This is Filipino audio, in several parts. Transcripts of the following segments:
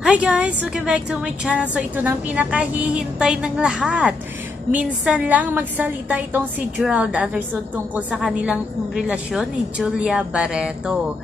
Hi guys! Welcome back to my channel. So ito nang pinakahihintay ng lahat. Minsan lang magsalita itong si Gerald Anderson tungkol sa kanilang relasyon ni Julia Barreto.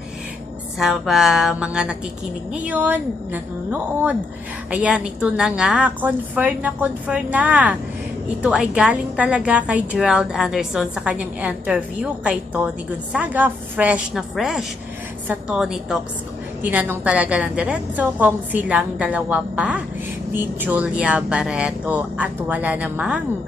Sa ah, mga nakikinig ngayon, nanonood, ayan, ito na nga, confirm na confirm na. Ito ay galing talaga kay Gerald Anderson sa kanyang interview kay Tony Gonzaga, fresh na fresh sa Tony Talks tinanong talaga ng diretso kung silang dalawa pa ni Julia Barreto at wala namang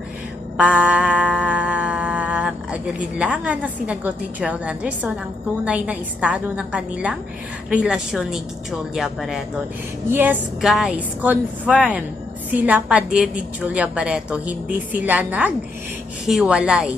pang agalinlangan na sinagot ni Gerald Anderson ang tunay na estado ng kanilang relasyon ni Julia Barreto. Yes guys, confirm sila pa din ni Julia Barreto. Hindi sila naghiwalay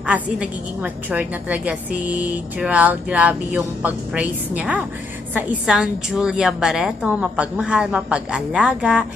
as in nagiging mature na talaga si Gerald. Grabe yung pag-praise niya sa isang Julia Barreto, mapagmahal, mapag-alaga,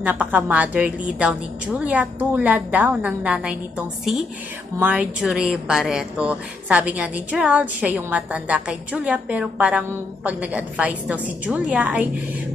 napaka-motherly daw ni Julia, tulad daw ng nanay nitong si Marjorie Barreto. Sabi nga ni Gerald, siya yung matanda kay Julia, pero parang pag nag-advise daw si Julia ay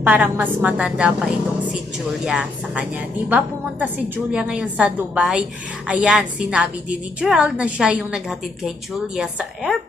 parang mas matanda pa itong si Julia sa kanya. Di ba pumunta si Julia ngayon sa Dubai? Ayan, sinabi din ni Gerald na siya yung naghatid kay Julia sa airport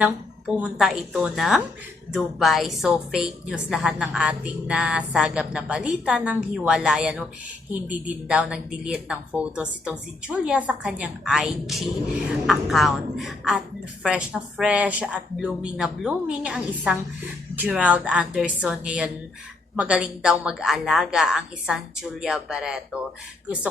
nang pumunta ito ng Dubai. So, fake news lahat ng ating nasagap na balita ng hiwalayan. Hindi din daw nag-delete ng photos itong si Julia sa kanyang IG account. At fresh na fresh at blooming na blooming ang isang Gerald Anderson ngayon magaling daw mag-alaga ang isang Julia Barreto. Gusto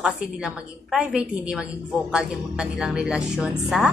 kasi nila maging private, hindi maging vocal yung kanilang relasyon sa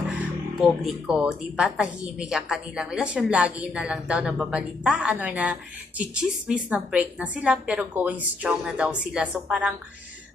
publiko. Di ba? Tahimik ang kanilang relasyon. Lagi na lang daw nababalitaan or na chichismis na break na sila pero going strong na daw sila. So parang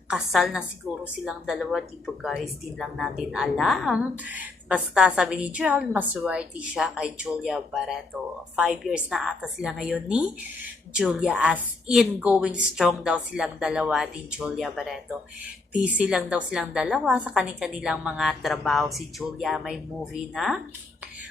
kasal na siguro silang dalawa. Di ba guys? Di lang natin alam. Basta sabi ni Gerald, maswerte siya kay Julia Barreto. Five years na ata sila ngayon ni Julia as in going strong daw silang dalawa ni Julia Barreto. Busy lang daw silang dalawa sa kanilang mga trabaho. Si Julia may movie na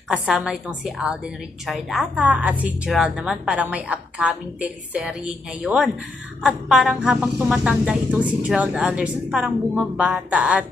kasama itong si Alden Richard ata at si Gerald naman parang may upcoming teleserye ngayon. At parang habang tumatanda itong si Gerald Anderson parang bumabata at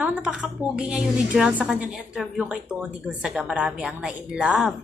No, napakapugi ngayon ni Gerald sa kanyang interview kay Tony Gonzaga. Marami ang na-in love.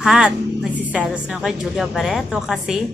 At nagsiselos nga kay Julia Barreto kasi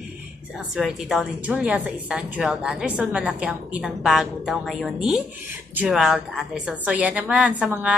ang swerte daw ni Julia sa isang Gerald Anderson. Malaki ang pinagbago daw ngayon ni Gerald Anderson. So yan naman sa mga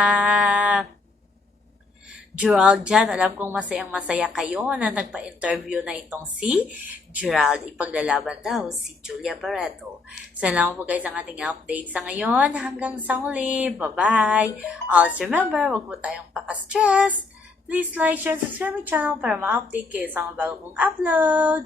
Gerald dyan, alam kong masayang masaya kayo na nagpa-interview na itong si Gerald. Ipaglalaban daw si Julia Barreto. Salamat po guys ang ating update sa ngayon. Hanggang sa muli. Bye-bye. Also remember, wag po tayong paka-stress. Please like, share, subscribe my channel para ma-update kayo sa mga bago upload.